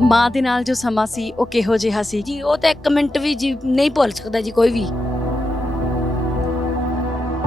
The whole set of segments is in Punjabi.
ਮਾਂ ਦੇ ਨਾਲ ਜੋ ਸਮਾਂ ਸੀ, ਉਹ ਕਿਹੋ ਜਿਹਾ ਸੀ? ਜੀ, ਉਹ ਤਾਂ ਇੱਕ ਮਿੰਟ ਵੀ ਜੀ ਨਹੀਂ ਭੁੱਲ ਸਕਦਾ ਜੀ, ਕੋਈ ਵੀ।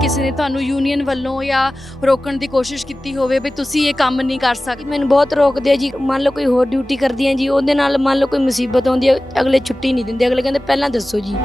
ਕਿਸੇ ਨੇ ਤੁਹਾਨੂੰ ਯੂਨੀਅਨ ਵੱਲੋਂ ਜਾਂ ਰੋਕਣ ਦੀ ਕੋਸ਼ਿਸ਼ ਕੀਤੀ ਹੋਵੇ ਵੀ ਤੁਸੀਂ ਇਹ ਕੰਮ ਨਹੀਂ ਕਰ ਸਕਦੇ। ਮੈਨੂੰ ਬਹੁਤ ਰੋਕਦੇ ਆ ਜੀ। ਮੰਨ ਲਓ ਕੋਈ ਹੋਰ ਡਿਊਟੀ ਕਰਦੀ ਆ ਜੀ, ਉਹਦੇ ਨਾਲ ਮੰਨ ਲਓ ਕੋਈ ਮੁਸੀਬਤ ਆਉਂਦੀ ਹੈ ਅਗਲੇ ਛੁੱਟੀ ਨਹੀਂ ਦਿੰਦੇ। ਅਗਲੇ ਕਹਿੰਦੇ, ਪਹਿਲਾਂ ਦੱਸੋ ਜੀ।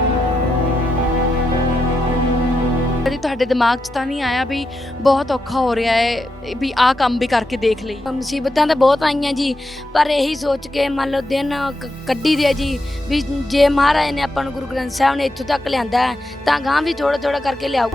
ਕਦੀ ਤੁਹਾਡੇ ਦਿਮਾਗ 'ਚ ਤਾਂ ਨਹੀਂ ਆਇਆ ਵੀ ਬਹੁਤ ਔਖਾ ਹੋ ਰਿਹਾ ਹੈ ਵੀ ਆਹ ਕੰਮ ਵੀ ਕਰਕੇ ਦੇਖ ਲਈ। ਮੁਸੀਬਤਾਂ ਤਾਂ ਬਹੁਤ ਆਈਆਂ ਜੀ ਪਰ ਇਹੀ ਸੋਚ ਕੇ ਮੰਨ ਲਓ ਦਿਨ ਕ- ਕੱਢੀ ਦੇ ਜੀ ਵੀ ਜੇ ਮਹਾਰਾਜ ਨੇ ਆਪਾਂ ਨੂੰ ਗੁਰੂ ਗ੍ਰੰਥ ਸਾਹਿਬ ਨੇ ਇੱਥੋਂ ਤੱਕ ਲਿਆਂਦਾ ਹੈ, ਤਾਂ ਗਾਂ ਵੀ ਥੋੜਾ ਥੋੜਾ ਕਰਕੇ ਲਿਆਊ।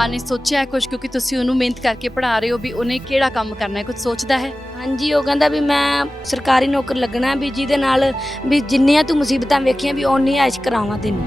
ਭਰਾ ਨੇ ਸੋਚਿਆ ਕੁਝ ਕਿਉਂਕਿ ਤੁਸੀਂ ਉਹਨੂੰ ਮਿਹਨਤ ਕਰਕੇ ਪੜ੍ਹਾ ਰਹੇ ਹੋ ਵੀ ਉਹਨੇ ਕਿਹੜਾ ਕੰਮ ਕਰਨਾ ਹੈ ਕੁਝ ਸੋਚਦਾ ਹੈ? ਹਾਂਜੀ, ਉਹ ਕਹਿੰਦਾ ਵੀ ਮੈਂ ਸਰਕਾਰੀ ਨੌਕਰ ਲੱਗਣਾ ਵੀ ਜਿਹਦੇ ਨਾਲ ਵੀ ਜਿੰਨੀਆਂ ਤੂੰ ਮੁਸੀਬਤਾਂ ਵੇਖੀਆਂ ਵੀ ਓਨੀ ਐਸ਼ ਕਰਾਵਾਂ ਤੈਨੂੰ।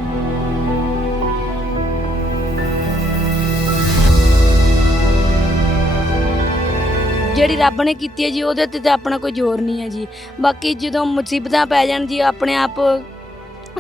ਜਿਹੜੀ ਰੱਬ ਨੇ ਕੀਤੀ ਹੈ ਜੀ, ਉਹਦੇ ਤੇ ਤਾਂ ਆਪਣਾ ਕੋਈ ਜ਼ੋਰ ਨਹੀਂ ਹੈ ਜੀ। ਬਾਕੀ ਜਦੋਂ ਮੁਸੀਬਤਾਂ ਪੈ ਜਾਣ ਜੀ, ਆਪਣੇ ਆਪ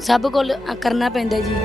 ਸਭ ਕੋਲ ਕਰਨਾ ਪੈਂਦਾ ਜੀ।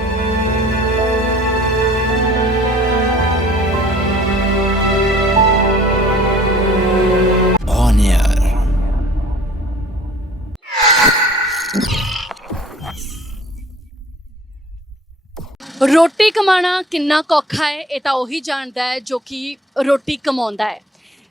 ਰੋਟੀ ਕਮਾਣਾ ਕਿੰਨਾ ਔਖਾ ਹੈ, ਇਹ ਤਾਂ ਉਹੀ ਜਾਣਦਾ ਹੈ ਜੋ ਕਿ ਰੋਟੀ ਕਮਾਉਂਦਾ ਹੈ।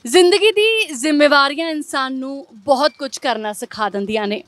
ਜ਼ਿੰਦਗੀ ਦੀ ਜ਼ਿੰਮੇਵਾਰੀਆਂ ਇਨਸਾਨ ਨੂੰ ਬਹੁਤ ਕੁਝ ਕਰਨਾ ਸਿਖਾ ਦਿੰਦੀਆਂ ਨੇ।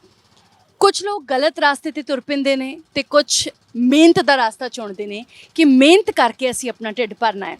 ਕੁਝ ਲੋਕ ਗਲਤ ਰਾਸਤੇ ਤੇ ਤੁਰ ਪੈਂਦੇ ਨੇ ਤੇ ਕੁਝ ਮਿਹਨਤ ਦਾ ਰਾਸਤਾ ਚੁਣਦੇ ਨੇ ਕਿ ਮਿਹਨਤ ਕਰਕੇ ਅਸੀਂ ਆਪਣਾ ਢਿੱਡ ਭਰਨਾ ਹੈ।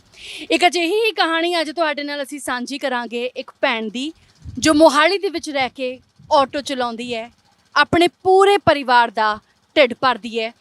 ਇੱਕ ਅਜਿਹੀ ਹੀ ਕਹਾਣੀ ਅੱਜ ਤੁਹਾਡੇ ਨਾਲ ਅਸੀਂ ਸਾਂਝੀ ਕਰਾਂਗੇ ਇੱਕ ਭੈਣ ਦੀ, ਜੋ ਮੋਹਾਲੀ ਦੇ ਵਿੱਚ ਰਹਿ ਕੇ ਆਟੋ ਚਲਾਉਂਦੀ ਹੈ, ਆਪਣੇ ਪੂਰੇ ਪਰਿਵਾਰ ਦਾ ਢਿੱਡ ਭਰਦੀ ਹੈ।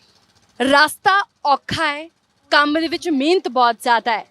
ਰਸਤਾ ਔਖਾ ਹੈ ਕੰਮ ਦੇ ਵਿੱਚ ਮਿਹਨਤ ਬਹੁਤ ਜ਼ਿਆਦਾ ਹੈ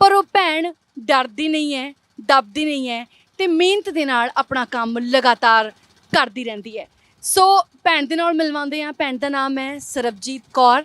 ਪਰ ਉਹ ਭੈਣ ਡਰਦੀ ਨਹੀਂ ਹੈ ਦਬਦੀ ਨਹੀਂ ਹੈ ਤੇ ਮਿਹਨਤ ਦੇ ਨਾਲ ਆਪਣਾ ਕੰਮ ਲਗਾਤਾਰ ਕਰਦੀ ਰਹਿੰਦੀ ਹੈ। ਸੋ ਭੈਣ ਦੇ ਨਾਲ ਮਿਲਵਾਉਂਦੇ ਆ ਭੈਣ ਦਾ ਨਾਮ ਹੈ ਸਰਬਜੀਤ ਕੌਰ।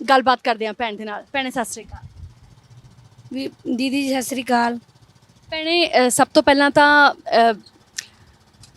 ਗੱਲਬਾਤ ਕਰਦੇ ਆ ਭੈਣ ਦੇ ਨਾਲ। ਭੈਣੇ ਸਤਿ ਸ੍ਰੀ ਅਕਾਲ। ਵੀ ਦੀਦੀ ਜੀ ਸਤਿ ਸ੍ਰੀ ਅਕਾਲ। ਭੈਣੇ ਅ, ਸਭ ਤੋਂ ਪਹਿਲਾਂ ਤਾਂ ਅ,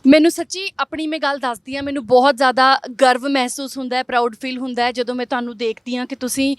ਮੈਨੂੰ ਸੱਚੀ ਆਪਣੀ ਮੈਂ ਗੱਲ ਦੱਸਦੀ ਆ ਮੈਨੂੰ ਬਹੁਤ ਜ਼ਿਆਦਾ ਗਰਵ ਮਹਿਸੂਸ ਹੁੰਦਾ ਹੈ ਪ੍ਰਾਊਡ ਫੀਲ ਹੁੰਦਾ ਹੈ, ਜਦੋਂ ਮੈਂ ਤੁਹਾਨੂੰ ਦੇਖਦੀ ਆ ਕਿ ਤੁਸੀਂ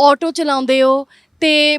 ਆਟੋ ਚਲਾਉਂਦੇ ਹੋ ਤੇ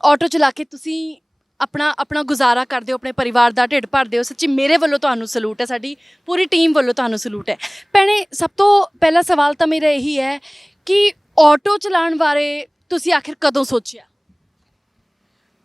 ਆਟੋ ਚਲਾ ਕੇ ਤੁਸੀਂ ਆਪਣਾ ਆਪਣਾ ਗੁਜ਼ਾਰਾ ਕਰਦੇ ਹੋ, ਆਪਣੇ ਪਰਿਵਾਰ ਦਾ ਢਿੱਡ ਭਰਦੇ ਹੋ। ਸੱਚੀ ਮੇਰੇ ਵੱਲੋਂ ਤੁਹਾਨੂੰ ਸਲੂਟ ਹੈ, ਸਾਡੀ ਪੂਰੀ ਟੀਮ ਵੱਲੋਂ ਤੁਹਾਨੂੰ ਸਲੂਟ ਹੈ। ਭੈਣੇ, ਸਭ ਤੋਂ ਪਹਿਲਾ ਸਵਾਲ ਤਾਂ ਮੇਰਾ ਇਹੀ ਹੈ ਕਿ ਆਟੋ ਚਲਾਉਣ ਬਾਰੇ ਤੁਸੀਂ ਆਖਿਰ ਕਦੋਂ ਸੋਚਿਆ?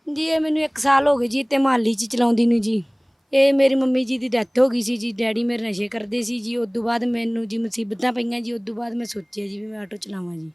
ਜੀ, ਇਹ ਮੈਨੂੰ 1 ਸਾਲ ਹੋ ਗਏ ਜੀ ਤੇ ਮਾਲੀ ਚ ਚਲਾਉਂਦੀ ਨੂੰ ਜੀ। ਇਹ ਮੇਰੀ ਮੰਮੀ ਜੀ ਦੀ ਡੈਥ ਹੋ ਗਈ ਸੀ ਜੀ ਡੈਡੀ ਮੇਰੇ ਨਸ਼ੇ ਕਰਦੇ ਸੀ ਜੀ ਉਸ ਤੋਂ ਬਾਅਦ ਮੈਨੂੰ ਜੀ ਮੁਸੀਬਤਾਂ ਪਈਆਂ ਜੀ ਉਸ ਤੋਂ ਬਾਅਦ ਮੈਂ ਸੋਚਿਆ ਜੀ ਵੀ ਮੈਂ ਆਟੋ ਚਲਾਵਾਂ ਜੀ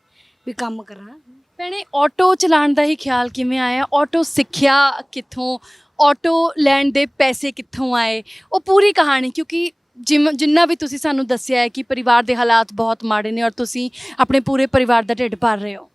ਵੀ ਕੰਮ ਕਰਾਂ। ਭੈਣੇ ਆਟੋ ਚਲਾਉਣ ਦਾ ਹੀ ਖਿਆਲ ਕਿਵੇਂ ਆਇਆ? ਆਟੋ ਸਿੱਖਿਆ ਕਿੱਥੋਂ? ਆਟੋ ਲੈਣ ਦੇ ਪੈਸੇ ਕਿੱਥੋਂ ਆਏ? ਉਹ ਪੂਰੀ ਕਹਾਣੀ ਕਿਉਂਕਿ ਜਿਮ ਜਿੰਨਾ ਵੀ ਤੁਸੀਂ ਸਾਨੂੰ ਦੱਸਿਆ ਹੈ ਕਿ ਪਰਿਵਾਰ ਦੇ ਹਾਲਾਤ ਬਹੁਤ ਮਾੜੇ ਨੇ ਔਰ ਤੁਸੀਂ ਆਪਣੇ ਪੂਰੇ ਪਰਿਵਾਰ ਦਾ ਢਿੱਡ ਭਰ ਰਹੇ ਹੋ।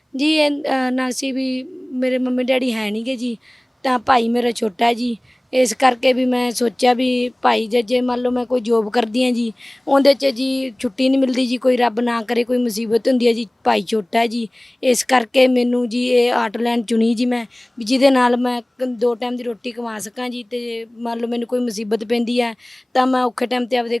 ਜੀ ਇਹ ਅ, ਨਾ ਸੀ ਵੀ ਮੇਰੇ ਮੰਮੀ ਡੈਡੀ ਹੈ ਨਹੀਂਗੇ ਜੀ ਤਾਂ ਭਾਈ ਮੇਰਾ ਛੋਟਾ ਜੀ ਇਸ ਕਰਕੇ ਵੀ ਮੈਂ ਸੋਚਿਆ ਵੀ ਭਾਈ ਜੇ ਜੇ ਮੰਨ ਲਓ ਮੈਂ ਕੋਈ ਜੋਬ ਕਰਦੀ ਹਾਂ ਜੀ ਉਹਦੇ 'ਚ ਜੀ ਛੁੱਟੀ ਨਹੀਂ ਮਿਲਦੀ ਜੀ ਕੋਈ ਰੱਬ ਨਾ ਕਰੇ ਕੋਈ ਮੁਸੀਬਤ ਹੁੰਦੀ ਹੈ ਜੀ ਭਾਈ ਛੋਟਾ ਹੈ ਜੀ। ਇਸ ਕਰਕੇ ਮੈਨੂੰ ਜੀ ਇਹ ਆਟੋ ਲੈਣ ਚੁਣੀ ਜੀ ਮੈਂ ਵੀ ਜਿਹਦੇ ਨਾਲ ਮੈਂ ਦੋ ਟਾਈਮ ਦੀ ਰੋਟੀ ਕਮਾ ਸਕਾਂ ਜੀ ਤੇ ਮੰਨ ਲਓ ਮੈਨੂੰ ਕੋਈ ਮੁਸੀਬਤ ਪੈਂਦੀ ਹੈ ਤਾਂ ਮੈਂ ਔਖੇ ਟਾਈਮ ਤੇ ਆਪਦੇ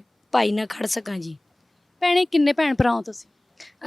ਭਾਈ ਨਾਲ ਖੜ ਸਕਾਂ ਜੀ। ਭੈਣੇ ਕਿੰਨੇ ਭੈਣ ਭਰਾ ਹੋ ਤੁਸੀਂ?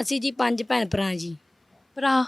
ਅਸੀਂ ਜੀ ਪੰਜ ਭੈਣ ਭਰਾ ਜੀ। ਭਰਾ?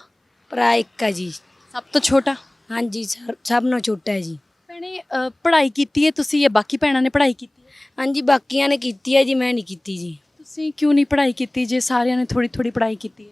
ਭਰਾ ਇੱਕ ਹੈ ਜੀ। ਸਭ ਤੋਂ ਛੋਟਾ? ਹਾਂਜੀ ਸਰ- ਸਭ ਨਾਲੋਂ ਛੋਟਾ ਹੈ ਜੀ। ਭੈਣੇ ਅ, ਪੜ੍ਹਾਈ ਕੀਤੀ ਹੈ ਤੁਸੀਂ ਜਾਂ ਬਾਕੀ ਭੈਣਾਂ ਨੇ ਪੜ੍ਹਾਈ ਕੀਤੀ ਹੈ? ਹਾਂਜੀ ਬਾਕੀਆਂ ਨੇ ਕੀਤੀ ਹੈ ਜੀ ਮੈਂ ਨਹੀਂ ਕੀਤੀ ਜੀ। ਤੁਸੀਂ ਕਿਉਂ ਨਹੀਂ ਪੜ੍ਹਾਈ ਕੀਤੀ ਜੇ ਸਾਰਿਆਂ ਨੇ ਥੋੜੀ ਥੋੜੀ ਪੜ੍ਹਾਈ ਕੀਤੀ ਹੈ?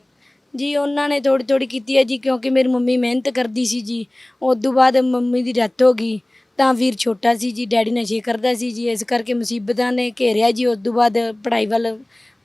ਜੀ ਉਹਨਾਂ ਨੇ ਥੋੜੀ ਥੋੜੀ ਕੀਤੀ ਹੈ ਜੀ ਕਿਉਂਕਿ ਮੇਰੀ ਮੰਮੀ ਮਿਹਨਤ ਕਰਦੀ ਸੀ ਜੀ। ਉਸ ਤੋਂ ਬਾਅਦ ਮੰਮੀ ਦੀ ਡੈਥ ਹੋ ਗਈ ਤਾਂ ਵੀਰ ਛੋਟਾ ਸੀ ਜੀ ਡੈਡੀ ਨਸ਼ੇ ਕਰਦਾ ਸੀ ਜੀ ਇਸ ਕਰਕੇ ਮੁਸੀਬਤਾਂ ਨੇ ਘੇਰਿਆ ਜੀ। ਉਸ ਤੋਂ ਬਾਅਦ ਪੜ੍ਹਾਈ ਵੱਲ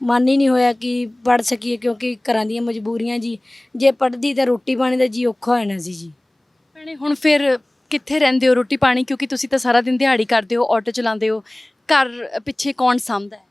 ਮਨ ਹੀ ਨਹੀਂ ਹੋਇਆ ਕਿ ਪੜ੍ਹ ਸਕੀਏ ਕਿਉਂਕਿ ਘਰਾਂ ਦੀਆਂ ਮਜਬੂਰੀਆਂ ਜੀ। ਜੇ ਪੜ੍ਹਦੀ ਤਾਂ ਰੋਟੀ ਪਾਣੀ ਦਾ ਜੀ ਔਖਾ ਹੋ ਜਾਣਾ ਸੀ ਜੀ। ਭੈਣੇ ਹੁਣ ਫਿਰ ਕਿੱਥੇ ਰਹਿੰਦੇ ਹੋ ਰੋਟੀ ਪਾਣੀ? ਕਿਉਂਕਿ ਤੁਸੀਂ ਤਾਂ ਸਾਰਾ ਦਿਨ ਦਿਹਾੜੀ ਕਰਦੇ ਹੋ ਆਟੋ ਚਲਾਉਂਦੇ ਹੋ। ਘਰ ਪਿੱਛੇ ਕੌਣ ਸਾਂਭਦਾ ਹੈ?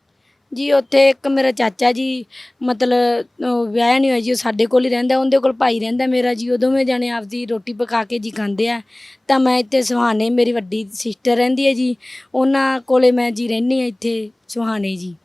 ਜੀ ਉੱਥੇ ਇੱਕ ਮੇਰਾ ਚਾਚਾ ਜੀ ਮਤਲਬ ਉਹ ਵਿਆਹਿਆ ਨਹੀਂ ਹੋਇਆ ਜੀ ਉਹ ਸਾਡੇ ਕੋਲ ਹੀ ਰਹਿੰਦਾ ਉਹਦੇ ਕੋਲ ਭਾਈ ਰਹਿੰਦਾ ਮੇਰਾ ਜੀ ਉਹ ਦੋਵੇਂ ਜਾਣੇ ਆਪਦੀ ਰੋਟੀ ਪਕਾ ਕੇ ਜੀ ਖਾਂਦੇ ਆ। ਤਾਂ ਮੈਂ ਇੱਥੇ ਸੁਹਾਣੇ ਮੇਰੀ ਵੱਡੀ ਸਿਸਟਰ ਰਹਿੰਦੀ ਹੈ ਜੀ ਉਹਨਾਂ ਕੋਲੇ ਮੈਂ ਜੀ ਰਹਿੰਦੀ ਆ ਇੱਥੇ ਸੁਹਾਣੇ ਜੀ।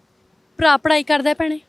ਭਰਾ ਪੜ੍ਹਾਈ ਕਰਦਾ ਭੈਣੇ?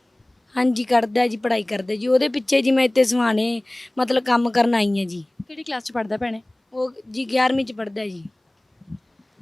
ਹਾਂਜੀ ਕਰਦਾ ਜੀ ਪੜ੍ਹਾਈ ਕਰਦਾ ਜੀ ਉਹਦੇ ਪਿੱਛੇ ਜੀ ਮੈਂ ਇੱਥੇ ਸੁਹਾਣੇ ਮਤਲਬ ਕੰਮ ਕਰਨ ਆਈ ਹਾਂ ਜੀ। ਕਿਹੜੀ ਕਲਾਸ ਚ ਪੜ੍ਹਦਾ ਭੈਣੇ? ਉਹ ਜੀ 11ਵੀਂ ਚ ਪੜ੍ਹਦਾ ਜੀ।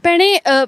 ਭੈਣੇ ਅ,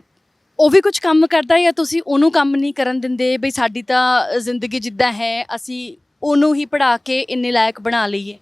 ਉਹ ਵੀ ਕੁਝ ਕੰਮ ਕਰਦਾ ਜਾਂ ਤੁਸੀਂ ਉਹਨੂੰ ਕੰਮ ਨਹੀਂ ਕਰਨ ਦਿੰਦੇ ਬਈ ਸਾਡੀ ਤਾਂ ਜ਼ਿੰਦਗੀ ਜਿੱਦਾਂ ਹੈ ਅਸੀਂ ਉਹਨੂੰ ਹੀ ਪੜਾ ਕੇ ਇੰਨੇ ਲਾਇਕ ਬਣਾ ਲਈਏ?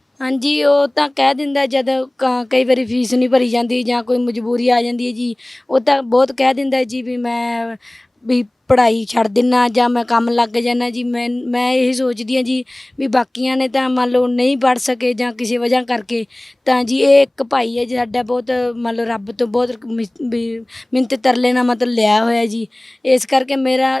ਹਾਂਜੀ ਉਹ ਤਾਂ ਕਹਿ ਦਿੰਦਾ ਜਦ ਕ- ਕਈ ਵਾਰੀ ਫੀਸ ਨਹੀਂ ਭਰੀ ਜਾਂਦੀ ਜਾਂ ਕੋਈ ਮਜਬੂਰੀ ਆ ਜਾਂਦੀ ਹੈ ਜੀ। ਉਹ ਤਾਂ ਬਹੁਤ ਕਹਿ ਦਿੰਦਾ ਜੀ ਵੀ ਮੈਂ ਵੀ ਪੜ੍ਹਾਈ ਛੱਡ ਦਿੰਨਾ ਜਾਂ ਮੈਂ ਕੰਮ ਲੱਗ ਜਾਣਾ ਜੀ ਮੈਂ ਮੈਂ ਇਹ ਸੋਚਦੀ ਹਾਂ ਜੀ ਵੀ ਬਾਕੀਆਂ ਨੇ ਤਾਂ ਮੰਨ ਲਓ ਨਹੀਂ ਪੜ੍ਹ ਸਕੇ ਜਾਂ ਕਿਸੇ ਵਜ੍ਹਾ ਕਰਕੇ ਤਾਂ ਜੀ ਇਹ ਇੱਕ ਭਾਈ ਹੈ ਜੀ ਸਾਡਾ ਬਹੁਤ ਮੰਨ ਲਓ ਰੱਬ ਤੋਂ ਬਹੁਤ ਮਿ- ਵੀ ਮਿਹਨਤ ਤਰਲੇ ਨਾਲ ਮਤਲਬ ਲਿਆ ਹੋਇਆ ਜੀ। ਇਸ ਕਰਕੇ ਮੇਰਾ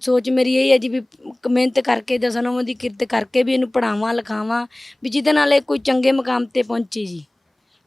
ਸੋਚ ਮੇਰੀ ਇਹ ਹੈ ਜੀ ਵੀ ਕ- ਮਿਹਨਤ ਕਰਕੇ ਦਸਾਂ ਦੀ ਕਿਰਤ ਕਰਕੇ ਵੀ ਇਹਨੂੰ ਪੜਾਵਾਂ ਲਿਖਾਵਾਂ ਵੀ ਜਿਹਦੇ ਨਾਲ ਇਹ ਕੋਈ ਚੰਗੇ ਮੁਕਾਮ ਤੇ ਪਹੁੰਚੇ ਜੀ।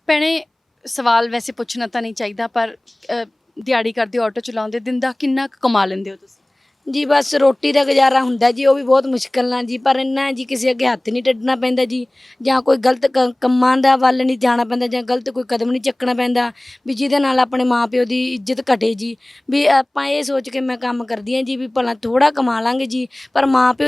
ਭੈਣੇ ਸਵਾਲ ਵੈਸੇ ਪੁੱਛਣਾ ਤਾਂ ਨਹੀਂ ਚਾਹੀਦਾ ਪਰ ਅ, ਦਿਹਾੜੀ ਕਰਦੇ ਆਟੋ ਚਲਾਉਂਦੇ, ਦਿਨ ਦਾ ਕਿੰਨਾ ਕੁ ਕਮਾ ਲੈਂਦੇ ਹੋ ਤੁਸੀਂ? ਜੀ, ਬਸ ਰੋਟੀ ਦਾ ਗੁਜ਼ਾਰਾ ਹੁੰਦਾ ਜੀ, ਉਹ ਵੀ ਬਹੁਤ ਮੁਸ਼ਕਲ ਨਾਲ ਜੀ, ਪਰ ਇੰਨਾ ਜੀ, ਕਿਸੇ ਅੱਗੇ ਹੱਥ ਨਹੀਂ ਟੱਡਣਾ ਪੈਂਦਾ ਜੀ, ਜਾਂ ਕੋਈ ਗਲਤ ਕ- ਕੰਮਾਂ ਦਾ ਵੱਲ ਨਹੀਂ ਜਾਣਾ ਪੈਂਦਾ, ਜਾਂ ਗਲਤ ਕੋਈ ਕਦਮ ਨਹੀਂ ਚੱਕਣਾ ਪੈਂਦਾ, ਵੀ ਜਿਹਦੇ ਨਾਲ ਆਪਣੇ ਮਾਪਿਓ ਦੀ ਇੱਜ਼ਤ ਘਟੇ ਜੀ, ਵੀ ਆਪਾਂ ਇਹ ਸੋਚ ਕੇ ਮੈਂ ਕੰਮ ਕਰਦੀ ਹਾਂ ਜੀ, ਵੀ ਭਲਾ ਥੋੜਾ ਕਮਾ ਲਾਂਗੇ ਜੀ, ਪਰ ਮਾਪਿਓ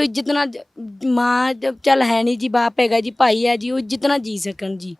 ਇੱਜ਼ਤ ਨਾਲ ਜ- ਮਾਂ ਜ- ਚੱਲ ਹੈ ਨਹੀਂ ਜੀ, ਬਾਪ ਹੈਗਾ ਜੀ, ਭਾਈ ਹੈ ਜੀ, ਉਹ ਇੱਜ਼ਤ ਨਾਲ ਜੀ ਸਕਣ ਜੀ।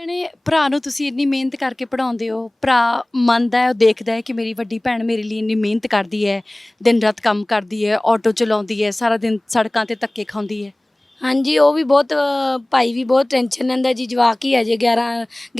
ਭੈਣੇ ਭਰਾ ਨੂੰ ਤੁਸੀਂ ਇੰਨੀ ਮਿਹਨਤ ਕਰਕੇ ਪੜਾਉਂਦੇ ਹੋ ਭਰਾ ਮੰਨਦਾ ਹੈ ਉਹ ਦੇਖਦਾ ਹੈ ਕਿ ਮੇਰੀ ਵੱਡੀ ਭੈਣ ਮੇਰੇ ਲਈ ਇੰਨੀ ਮਿਹਨਤ ਕਰਦੀ ਹੈ ਦਿਨ ਰਾਤ ਕੰਮ ਕਰਦੀ ਹੈ ਆਟੋ ਚਲਾਉਂਦੀ ਹੈ ਸਾਰਾ ਦਿਨ ਸੜਕਾਂ ਤੇ ਧੱਕੇ ਖਾਂਦੀ ਹੈ ਹਾਂਜੀ ਉਹ ਵੀ ਬਹੁਤ ਅ, ਭਾਈ ਵੀ ਬਹੁਤ ਟੈਨਸ਼ਨ ਲੈਂਦਾ ਜੀ ਜਵਾਕ ਹੀ ਹੈ ਜੇ 11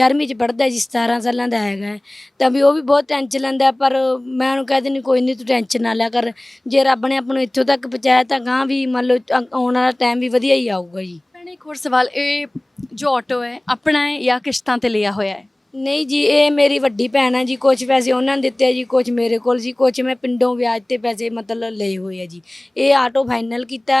11ਵੀਂ ਚ ਪੜ੍ਹਦਾ ਜੀ 17 ਸਾਲਾਂ ਦਾ ਹੈਗਾ ਹੈ। ਤਾਂ ਵੀ ਉਹ ਵੀ ਬਹੁਤ ਟੈਨਸ਼ਨ ਲੈਂਦਾ ਪਰ ਮੈਂ ਉਹਨੂੰ ਕਹਿ ਦਿੰਦੀ ਕੋਈ ਨਹੀਂ ਤੂੰ ਟੈਨਸ਼ਨ ਨਾ ਲਿਆ ਕਰ ਜੇ ਰੱਬ ਨੇ ਆਪਾਂ ਨੂੰ ਇੱਥੋਂ ਤੱਕ ਪਹੁੰਚਾਇਆ ਤਾਂ ਗਾਂ ਵੀ ਮੰਨ ਲਓ ਅ- ਆਉਣ ਵਾਲਾ ਟਾਈਮ ਵੀ ਵਧੀਆ ਹੀ ਆਊਗਾ ਜੀ ਭੈਣੇ ਇੱਕ ਹੋਰ ਸਵਾਲ ਇਹ ਜੋ ਆਟੋ ਹੈ ਆਪਣਾ ਹੈ ਜਾਂ ਕਿਸ਼ਤਾਂ ਤੇ ਲਿਆ ਹੋਇਆ ਹੈ? ਨਹੀਂ ਜੀ ਇਹ ਮੇਰੀ ਵੱਡੀ ਭੈਣ ਹੈ ਜੀ ਕੁਝ ਪੈਸੇ ਉਹਨਾਂ ਨੇ ਦਿੱਤੇ ਆ ਜੀ ਕੁਝ ਮੇਰੇ ਕੋਲ ਜੀ ਕੁਝ ਮੈਂ ਪਿੰਡੋਂ ਵਿਆਜ ਤੇ ਪੈਸੇ ਮਤਲਬ ਲਏ ਹੋਏ ਆ ਜੀ। ਇਹ ਆਟੋ ਫਾਈਨਲ ਕੀਤਾ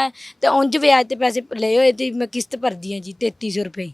ਹੈ ਤੇ ਉਂਝ ਵਿਆਜ ਤੇ ਪੈਸੇ ਲਏ ਹੋਏ ਤੇ ਮੈਂ ਕਿਸ਼ਤ ਭਰਦੀ ਹਾਂ ਜੀ 3300 ਰੁਪਏ।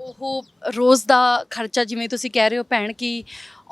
ਉਹ ਰੋਜ਼ ਦਾ ਖਰਚਾ ਜਿਵੇਂ ਤੁਸੀਂ ਕਹਿ ਰਹੇ ਹੋ ਭੈਣ ਕਿ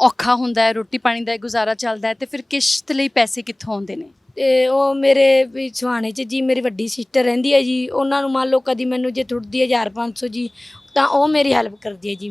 ਔਖਾ ਹੁੰਦਾ ਹੈ ਰੋਟੀ ਪਾਣੀ ਦਾ ਗੁਜ਼ਾਰਾ ਚੱਲਦਾ ਹੈ ਤੇ ਫਿਰ ਕਿਸ਼ਤ ਲਈ ਪੈਸੇ ਕਿੱਥੋਂ ਆਉਂਦੇ ਨੇ? ਤੇ ਉਹ ਮੇਰੇ ਵੀ ਸੁਹਾਣੇ 'ਚ ਜੀ ਮੇਰੀ ਵੱਡੀ ਸਿਸਟਰ ਰਹਿੰਦੀ ਹੈ ਜੀ, ਉਹਨਾਂ ਨੂੰ ਮੰਨ ਲਓ ਕਦੀ ਮੈਨੂੰ ਜੇ ਥੁੱਟਦੀ ਹੈ 1500 ਜੀ, ਤਾਂ ਉਹ ਮੇਰੀ ਹੈਲਪ ਕਰਦੀ ਹੈ ਜੀ।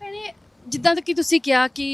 ਭੈਣੇ, ਜਿੱਦਾਂ ਕਿ ਤੁਸੀਂ ਕਿਹਾ ਕਿ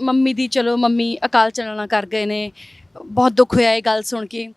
ਮੰਮੀ ਦੀ ਚਲੋ ਮੰਮੀ ਅਕਾਲ ਚਲਾਣਾ ਕਰ ਗਏ ਨੇ, ਬਹੁਤ ਦੁੱਖ ਹੋਇਆ ਇਹ ਗੱਲ ਸੁਣ ਕੇ।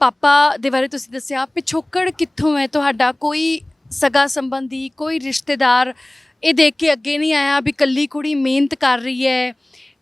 ਪਾਪਾ ਦੇ ਬਾਰੇ ਤੁਸੀਂ ਦੱਸਿਆ, ਪਿਛੋਕੜ ਕਿੱਥੋਂ ਹੈ ਤੁਹਾਡਾ? ਕੋਈ ਸਗਾ ਸੰਬੰਧੀ, ਕੋਈ ਰਿਸ਼ਤੇਦਾਰ ਇਹ ਦੇਖ ਕੇ ਅੱਗੇ ਨਹੀਂ ਆਇਆ ਵੀ ਕੱਲੀ ਕੁੜੀ ਮਿਹਨਤ ਕਰ ਰਹੀ ਹੈ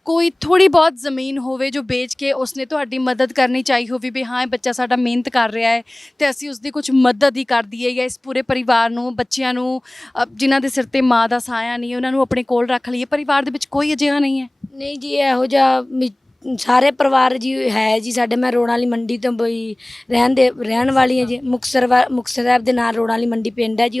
ਕੋਈ ਥੋੜੀ ਬਹੁਤ ਜ਼ਮੀਨ ਹੋਵੇ ਜੋ ਵੇਚ ਕੇ ਉਸਨੇ ਤੁਹਾਡੀ ਮਦਦ ਕਰਨੀ ਚਾਹੀ ਹੋਵੇ ਵੀ ਹਾਂ ਇਹ ਬੱਚਾ ਸਾਡਾ ਮਿਹਨਤ ਕਰ ਰਿਹਾ ਹੈ ਤੇ ਅਸੀਂ ਉਸਦੀ ਕੁਝ ਮਦਦ ਹੀ ਕਰ ਦਈਏ ਜਾਂ ਇਸ ਪੂਰੇ ਪਰਿਵਾਰ ਨੂੰ ਬੱਚਿਆਂ ਨੂੰ ਅ, ਜਿਨ੍ਹਾਂ ਦੇ ਸਿਰ ਤੇ ਮਾਂ ਦਾ ਸਾਇਆ ਨਹੀਂ ਉਹਨਾਂ ਨੂੰ ਆਪਣੇ ਕੋਲ ਰੱਖ ਲਈਏ। ਪਰਿਵਾਰ ਦੇ ਵਿੱਚ ਕੋਈ ਅਜਿਹਾ ਨਹੀਂ ਹੈ। ਨਹੀਂ ਜੀ ਇਹੋ ਜਿਹਾ ਵੀ ਸਾਰੇ ਪਰਿਵਾਰ ਜੀ ਹੈ ਜੀ ਸਾਡੇ ਮੈਂ ਰੋਣਾ ਵਾਲੀ ਮੰਡੀ ਤੋਂ ਬਈ ਰਹਿਣ ਦੇ ਰਹਿਣ ਵਾਲੀ ਹਾਂ ਜੀ। ਮੁਕਤਸਰ ਵਾ- ਮੁਕਤਸਰ ਸਾਹਿਬ ਦੇ ਨਾਲ ਰੋਣਾ ਵਾਲੀ ਮੰਡੀ ਪਿੰਡ ਹੈ ਜੀ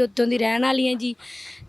ਉੱਥੋਂ ਦੀ ਰਹਿਣ ਵਾਲੀ ਹਾਂ ਜੀ।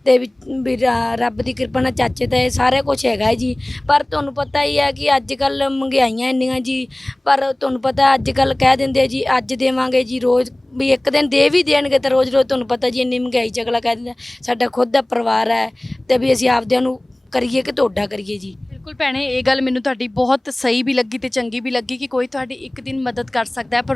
ਤੇ ਵੀ ਵੀ ਰਾ- ਰੱਬ ਦੀ ਕਿਰਪਾ ਨਾਲ ਚਾਚੇ ਤਾਂ ਇਹ ਸਾਰਾ ਕੁਝ ਹੈਗਾ ਹੈ ਜੀ। ਪਰ ਤੁਹਾਨੂੰ ਪਤਾ ਹੀ ਹੈ ਕਿ ਅੱਜ ਕੱਲ ਮਹਿੰਗਾਈਆਂ ਇੰਨੀਆਂ ਜੀ। ਪਰ ਤੁਹਾਨੂੰ ਪਤਾ ਅੱਜ ਕੱਲ ਕਹਿ ਦਿੰਦੇ ਆ ਜੀ, ਅੱਜ ਦੇਵਾਂਗੇ ਜੀ ਰੋਜ਼ ਵੀ ਇੱਕ ਦਿਨ ਦੇ ਵੀ ਦੇਣਗੇ ਤਾਂ ਰੋਜ਼ ਰੋਜ਼ ਤੁਹਾਨੂੰ ਪਤਾ ਜੀ ਇੰਨੀ ਮਹਿੰਗਾਈ ਚ ਅਗਲਾ ਕਹਿ ਦਿੰਦਾ, ਸਾਡਾ ਖੁਦ ਦਾ ਪਰਿਵਾਰ ਹੈ ਤੇ ਵੀ ਅਸੀਂ ਆਪਦਿਆਂ ਨੂੰ ਕਰੀਏ ਕਿ ਤੁਹਾਡਾ ਕਰੀਏ ਜੀ। ਬਿਲਕੁਲ ਭੈਣੇ, ਇਹ ਗੱਲ ਮੈਨੂੰ ਤੁਹਾਡੀ ਬਹੁਤ ਸਹੀ ਵੀ ਲੱਗੀ ਤੇ ਚੰਗੀ ਵੀ ਲੱਗੀ ਕਿ ਕੋਈ ਤੁਹਾਡੀ ਇੱਕ ਦਿਨ ਮਦਦ ਕਰ ਸਕਦਾ ਹੈ, ਪਰ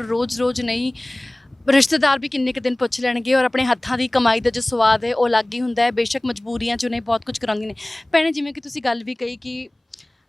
ਰੋਜ਼-ਰੋਜ਼ ਨਹੀਂ। ਰਿਸ਼ਤੇਦਾਰ ਵੀ ਕਿੰਨੇ ਕੁ ਦਿਨ ਪੁੱਛ ਲੈਣਗੇ ਔਰ ਆਪਣੇ ਹੱਥਾਂ ਦੀ ਕਮਾਈ ਦਾ ਜੋ ਸਵਾਦ ਹੈ ਉਹ ਅਲੱਗ ਹੀ ਹੁੰਦਾ ਹੈ। ਬੇਸ਼ੱਕ ਮਜਬੂਰੀਆਂ ਚ ਉਹਨੇ ਬਹੁਤ ਕੁਝ ਕਰਾਉਂਦੀਆਂ ਨੇ। ਭੈਣੇ ਜਿਵੇਂ ਕਿ ਤੁਸੀਂ ਗੱਲ ਵੀ ਕਹੀ ਕਿ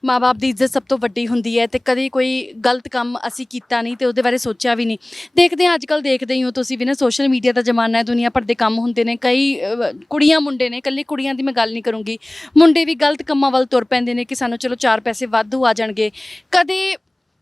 ਮਾਪੇ ਦੀ ਇੱਜ਼ਤ ਸਭ ਤੋਂ ਵੱਡੀ ਹੁੰਦੀ ਹੈ ਤੇ ਕਦੇ ਕੋਈ ਗਲਤ ਕੰਮ ਅਸੀਂ ਕੀਤਾ ਨਹੀਂ ਤੇ ਉਹਦੇ ਬਾਰੇ ਸੋਚਿਆ ਵੀ ਨਹੀਂ। ਦੇਖਦੇ ਹਾਂ ਅੱਜ ਕੱਲ ਦੇਖਦੇ ਹੀ ਹੋ ਤੁਸੀਂ ਵੀ ਨਾ ਸੋਸ਼ਲ ਮੀਡੀਆ ਦਾ ਜ਼ਮਾਨਾ ਹੈ ਦੁਨੀਆ ਭਰ ਦੇ ਕੰਮ ਹੁੰਦੇ ਨੇ। ਕਈ ਅਹ, ਕੁੜੀਆਂ ਮੁੰਡੇ ਨੇ ਇਕੱਲੀ ਕੁੜੀਆਂ ਦੀ ਮੈਂ ਗੱਲ ਨਹੀਂ ਕਰੂੰਗੀ। ਮੁੰਡੇ ਵੀ ਗਲਤ ਕੰਮਾਂ ਵੱਲ ਤੁਰ ਪੈਂਦੇ ਨੇ ਕਿ ਸਾਨੂੰ ਚਲੋ ਚਾਰ ਪੈਸੇ ਵਾਧੂ ਆ ਜਾਣਗੇ। ਕਦੇ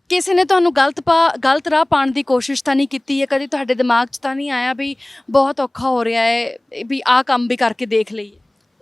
ਕਿਸੇ ਨੇ ਤੁਹਾਨੂੰ ਗਲਤ ਪਾ, ਗਲਤ ਰਾਹ ਪਾਉਣ ਦੀ ਕੋਸ਼ਿਸ਼ ਤਾਂ ਨਹੀਂ ਕੀਤੀ ਹੈ? ਕਦੇ ਤੁਹਾਡੇ ਦਿਮਾਗ 'ਚ ਤਾਂ ਨਹੀਂ ਆਇਆ ਵੀ ਬਹੁਤ ਔਖਾ ਹੋ ਰਿਹਾ ਹੈ, ਵੀ ਆਹ ਕੰਮ ਵੀ ਕਰਕੇ ਦੇਖ ਲਈਏ?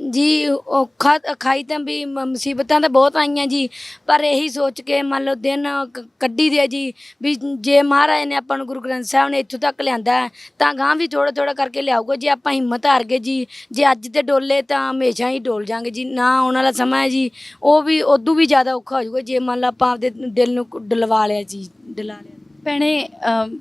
ਜੀ ਔਖਾ ਖਾਈ ਤਾਂ ਵੀ ਮ- ਮੁਸੀਬਤਾਂ ਤਾਂ ਬਹੁਤ ਆਈਆਂ ਜੀ। ਪਰ ਇਹੀ ਸੋਚ ਕੇ ਮੰਨ ਲਓ ਦਿਨ ਕ- ਕੱਢੀ ਦੇ ਜੀ ਵੀ ਜੇ ਮਹਾਰਾਜ ਨੇ ਆਪਾਂ ਨੂੰ ਗੁਰੂ ਗ੍ਰੰਥ ਸਾਹਿਬ ਨੇ ਇੱਥੋਂ ਤੱਕ ਲਿਆਂਦਾ ਹੈ, ਤਾਂ ਗਾਂ ਵੀ ਥੋੜਾ ਥੋੜਾ ਕਰਕੇ ਲਿਆਊਗਾ। ਜੇ ਆਪਾਂ ਹਿੰਮਤ ਹਾਰ ਗਏ ਜੀ ਜੇ ਅੱਜ ਤੇ ਡੋਲੇ ਤਾਂ ਹਮੇਸ਼ਾ ਹੀ ਡੋਲ ਜਾਾਂਗੇ ਜੀ ਨਾ ਆਉਣ ਵਾਲਾ ਸਮਾਂ ਹੈ ਜੀ ਉਹ ਵੀ ਉਦੋਂ ਵੀ ਜ਼ਿਆਦਾ ਔਖਾ ਹੋ ਜਾਊਗਾ ਜੇ ਮੰਨ ਲਓ ਆਪਾਂ ਆਪਦੇ ਦਿਲ ਨੂੰ ਡਲਵਾ ਲਿਆ ਜੀ ਡਲਾ ਲਿਆ। ਭੈਣੇ ਅਮ,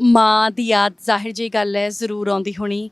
ਮਾਂ ਦੀ ਯਾਦ ਜ਼ਾਹਿਰ ਜਿਹੀ ਗੱਲ ਹੈ ਜ਼ਰੂਰ ਆਉਂਦੀ ਹੋਣੀ।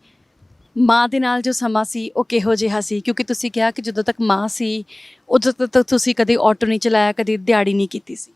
ਮਾਂ ਦੇ ਨਾਲ ਜੋ ਸਮਾਂ ਸੀ ਉਹ ਕਿਹੋ ਜਿਹਾ ਸੀ? ਕਿਉਂਕਿ ਤੁਸੀਂ ਕਿਹਾ ਕਿ ਜਦੋਂ ਤੱਕ ਮਾਂ ਸੀ ਉਦੋਂ ਤੱਕ ਤੁਸੀਂ ਕਦੇ ਆਟੋ ਨਹੀਂ ਚਲਾਇਆ ਕਦੇ ਦਿਹਾੜੀ ਨਹੀਂ ਕੀਤੀ ਸੀ।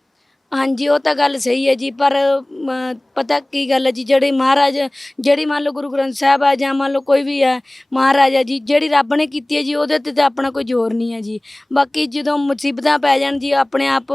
ਹਾਂਜੀ ਉਹ ਤਾਂ ਗੱਲ ਸਹੀ ਹੈ ਜੀ ਪਰ ਮ, ਪਤਾ ਕੀ ਗੱਲ ਹੈ ਜੀ ਜਿਹੜੇ ਮਹਾਰਾਜ ਜਿਹੜੀ ਮੰਨ ਲਓ ਗੁਰੂ ਗ੍ਰੰਥ ਸਾਹਿਬ ਆ ਜਾਂ ਮੰਨ ਲਓ ਕੋਈ ਵੀ ਹੈ ਮਹਾਰਾਜ ਹੈ ਜੀ ਜਿਹੜੀ ਰੱਬ ਨੇ ਕੀਤੀ ਹੈ ਜੀ ਉਹਦੇ ਤੇ ਤਾਂ ਆਪਣਾ ਕੋਈ ਜ਼ੋਰ ਨਹੀਂ ਹੈ ਜੀ। ਬਾਕੀ ਜਦੋਂ ਮੁਸੀਬਤਾਂ ਪੈ ਜਾਣ ਜੀ ਆਪਣੇ ਆਪ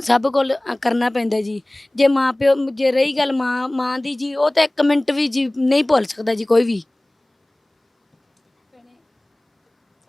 ਸਭ ਕੋਲ ਕਰਨਾ ਪੈਂਦਾ ਜੀ। ਜੇ ਮਾਂ ਪਿਓ ਜੇ ਰਹੀ ਗੱਲ ਮਾਂ ਮਾਂ ਦੀ ਜੀ ਉਹ ਤਾਂ ਇੱਕ ਮਿੰਟ ਵੀ ਜੀ ਨਹੀਂ ਭੁੱਲ ਸਕਦਾ ਜੀ ਕੋਈ ਵੀ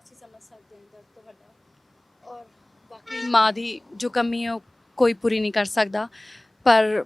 ਅਸੀਂ ਸਮਝ ਸਕਦੇ ਹਾਂ ਦਰਦ ਤੁਹਾਡਾ ਔਰ ਬਾਕੀ ਮਾਂ ਦੀ ਜੋ ਕਮੀ ਹੈ, ਉਹ ਕੋਈ ਪੂਰੀ ਨਹੀਂ ਕਰ ਸਕਦਾ। ਪਰ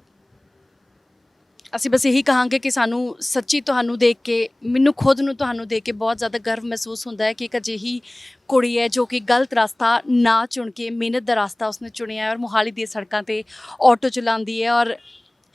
ਅਸੀਂ ਬਸ ਇਹੀ ਕਹਾਂਗੇ ਕਿ ਸਾਨੂੰ ਸੱਚੀ ਤੁਹਾਨੂੰ ਦੇਖ ਕੇ, ਮੈਨੂੰ ਖੁਦ ਨੂੰ ਤੁਹਾਨੂੰ ਦੇਖ ਕੇ ਬਹੁਤ ਜ਼ਿਆਦਾ ਗਰਵ ਮਹਿਸੂਸ ਹੁੰਦਾ ਹੈ ਕਿ ਇੱਕ ਅਜਿਹੀ ਕੁੜੀ ਹੈ ਜੋ ਕਿ ਗਲਤ ਰਸਤਾ ਨਾ ਚੁਣ ਕੇ, ਮਿਹਨਤ ਦਾ ਰਸਤਾ ਉਸਨੇ ਚੁਣਿਆ ਹੈ ਔਰ ਮੋਹਾਲੀ ਦੀਆਂ ਸੜਕਾਂ ਤੇ ਆਟੋ ਚਲਾਉਂਦੀ ਹੈ ਔਰ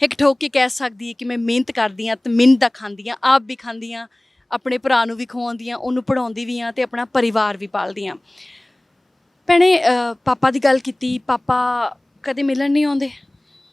ਇੱਕ ਠੋਕ ਕੇ ਕਹਿ ਸਕਦੀ ਹੈ ਕਿ ਮੈਂ ਮਿਹਨਤ ਕਰਦੀ ਹਾਂ ਤੇ ਮਿਹਨਤ ਦਾ ਖਾਂਦੀ ਹਾਂ, ਆਪ ਵੀ ਖਾਂਦੀ ਹਾਂ, ਆਪਣੇ ਭਰਾ ਨੂੰ ਵੀ ਖਵਾਉਂਦੀ ਹਾਂ, ਉਹਨੂੰ ਪੜਾਉਂਦੀ ਵੀ ਹਾਂ ਤੇ ਆਪਣਾ ਪਰਿਵਾਰ ਵੀ ਪਾਲਦੀ ਹਾਂ। ਭੈਣੇ ਅਹ, ਪਾਪਾ ਦੀ ਗੱਲ ਕੀਤੀ ਪਾਪਾ ਕਦੇ ਮਿਲਣ ਨਹੀਂ ਆਉਂਦੇ?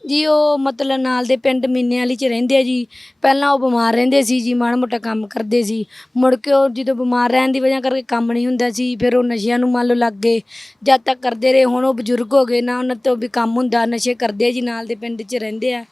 ਜੀ ਉਹ ਮਤਲਬ ਨਾਲ ਦੇ ਪਿੰਡ ਮੀਨੇ ਵਾਲੀ ਚ ਰਹਿੰਦੇ ਆ ਜੀ। ਪਹਿਲਾਂ ਉਹ ਬਿਮਾਰ ਰਹਿੰਦੇ ਸੀ ਜੀ ਮਾੜਾ ਮੋਟਾ ਕੰਮ ਕਰਦੇ ਸੀ। ਮੁੜ ਕੇ ਉਹ ਜਦੋਂ ਬਿਮਾਰ ਰਹਿਣ ਦੀ ਵਜ੍ਹਾ ਕਰਕੇ ਕੰਮ ਨਹੀਂ ਹੁੰਦਾ ਸੀ ਫਿਰ ਉਹ ਨਸ਼ਿਆਂ ਨੂੰ ਮੰਨ ਲਓ ਲੱਗ ਗਏ। ਜਦ ਤੱਕ ਕਰਦੇ ਰਹੇ ਹੁਣ ਉਹ ਬਜ਼ੁਰਗ ਹੋ ਗਏ ਨਾ ਉਹਨਾਂ ਤੋਂ ਵੀ ਕੰਮ ਹੁੰਦਾ ਨਸ਼ੇ ਕਰਦੇ ਆ ਜੀ ਨਾਲ ਦੇ ਪਿੰਡ 'ਚ ਰਹਿੰਦੇ ਆ।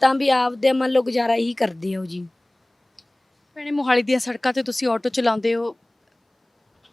ਤਾਂ ਵੀ ਆਪਦੇ ਮੰਨ ਲਓ ਗੁਜ਼ਾਰਾ ਹੀ ਕਰਦੇ ਆ ਉਹ ਜੀ। ਭੈਣੇ ਮੋਹਾਲੀ ਦੀਆਂ ਸੜਕਾਂ ਤੇ ਤੁਸੀਂ ਆਟੋ ਚਲਾਉਂਦੇ ਹੋ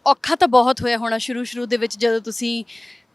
ਔਖਾ ਤਾਂ ਬਹੁਤ ਹੋਇਆ ਹੋਣਾ ਸ਼ੁਰੂ ਸ਼ੁਰੂ ਦੇ ਵਿੱਚ ਜਦੋਂ ਤੁਸੀਂ